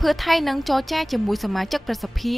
ភឿថៃនឹងចរចាជាមួយសមាជិកប្រសិទ្ធិ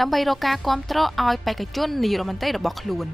ដើម្បីរកការគ្រប់គ្រងឲ្យបេក្ខជននាយរដ្ឋមន្ត្រីរបស់ខ្លួន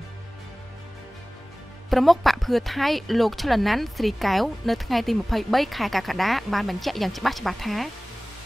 ប្រមុខបកភឿថៃលោកឆ្លណាន់ស្រីកែវនៅថ្ងៃទី23ខែកក្កដាបានបញ្ជាក់យ៉ាងច្បាស់ច្បាស់ថា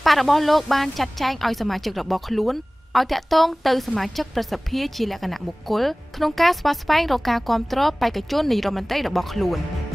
បករបស់លោកបានចាត់ចែងឲ្យសមាជិករបស់ខ្លួនឲ្យតាក់ទងទៅសមាជិកប្រសិទ្ធិជាលក្ខណៈបុគ្គលក្នុងការស្វាស្វែងរកការគ្រប់គ្រងបេក្ខជននាយរដ្ឋមន្ត្រីរបស់ខ្លួន។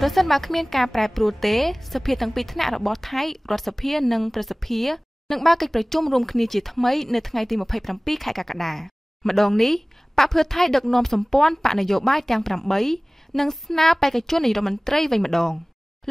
ប្រសិនបើគ្មានការប្រែប្រួលទេសភាទាំងពីរថ្នាក់របស់ថៃរដ្ឋសភានិងប្រសិទ្ធិនឹងបើកកិច្ចប្រជុំរួមគ្នាជាថ្មីនៅថ្ងៃទី27ខែកក្កដាម្ដងនេះបកភឿថៃដឹកនាំសម្ព័ន្ធបកនយោបាយទាំង8និងស្នើបេក្ខជននាយរដ្ឋមន្ត្រីវិញម្ដង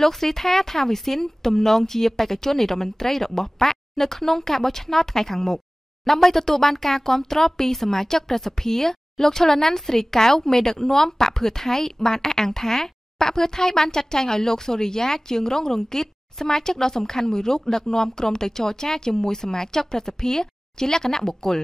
លោកស្រីថាថាវិសិនទំនងជាបេក្ខជននាយរដ្ឋមន្ត្រីរបស់បកនៅក្នុងការបោះឆ្នោតថ្ងៃខាងមុខដើម្បីទទួលបានការគ្រប់គ្រងពីសមាជិកប្រសិទ្ធិលោកឈលណាន់ស្រីកែវមេដឹកនាំបកភឿថៃបានអះអាងថា បកភឿថៃបានចាត់ចែងឲ្យលោកសូរិយាជឿងរងរងគិតសមាជិកដ៏សំខាន់មួយរូបដឹកនាំក្រុមទៅចរចាជាមួយសមាជិកប្រសិទ្ធិជាលក្ខណៈបុគ្គល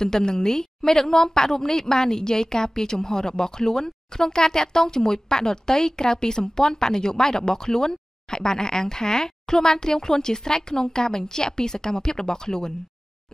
ទន្ទឹមនឹងនេះមេដឹកនាំបករូបនេះបាននិយាយការពីជំហររបស់ខ្លួនក្នុងការតាក់ទងជាមួយបកដតីក្រៅពីសម្ព័ន្ធបកនយោបាយរបស់ខ្លួនហើយបានអះអាងថាខ្លួនបានត្រៀមខ្លួនជាស្រេចក្នុងការបញ្ជាក់ពីសកម្មភាពរបស់ខ្លួន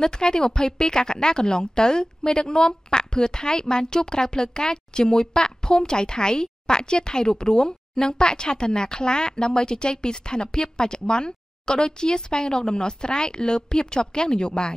នៅថ្ងៃទី22កក្កដាកន្លងទៅមេដឹកនាំបកភឿថៃបានជួបក្រៅផ្លូវការជាមួយបកភូមិចៃថៃ បកជាថៃរូបរួម និងបកឆាតនាខ្លាដើម្បីជជែកពីស្ថានភាពបច្ចុប្បន្នក៏ដូចជាស្វែងរកដំណោះស្រាយលើភាពជាប់គាំងនយោបាយ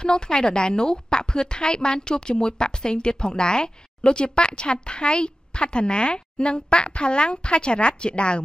ក្នុងថ្ងៃដដែលនោះបកភឿថៃបានជួបជាមួយបកផ្សេងទៀតផងដែរដូចជាបកឆាតថៃផាត់នានិងបកផលាំងផាចារ៉ាត់ជាដើម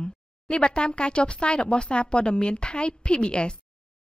នេះបើតាមការចុះផ្សាយរបស់សារព័ត៌មានថៃ PBS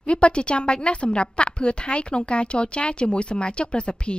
វាពិតជាចាំបាច់ណាស់សម្រាប់បកភឿថៃក្នុងការចរចាជាមួយសមាជិកប្រសិទ្ធិ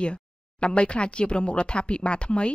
ដើម្បីខ្លាចជាប្រមុខរដ្ឋាភិបាលថ្មី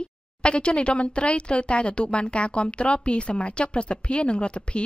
បេក្ខជននាយរដ្ឋមន្ត្រីត្រូវតែទទួលបានការគ្រប់គ្រងពីសមាជិកប្រសិទ្ធិនិងរដ្ឋសភា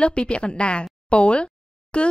លើសពីពាក្យកណ្ដាលពោលគឺ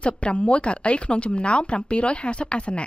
376កៅអីក្នុងចំណោម750អាសនៈ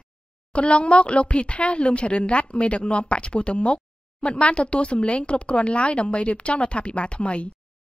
កន្លងមកលោកភីថាលឹមឆរិនរ័ត្នមេដឹកនាំបកឈ្មោះទៅមុខមិនបានទទួលសម្លេងគ្រប់គ្រាន់ឡើយដើម្បីរៀបចំរដ្ឋាភិបាលថ្មី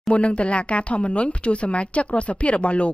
មុននឹងតឡាការធម្មនុញ្ញព្យួរសមាជិករដ្ឋសភារបស់លោក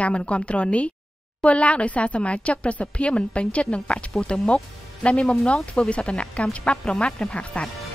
ការមិនគ្រប់គ្រងនេះធ្វើឡើងដោយសារសមាជិកប្រសិទ្ធិមិនពេញចិត្តនឹងបកឈ្មោះទៅមុខដែលមានបំណងធ្វើវិសោធនកម្មច្បាប់ប្រមាថព្រះមហាក្សត្រ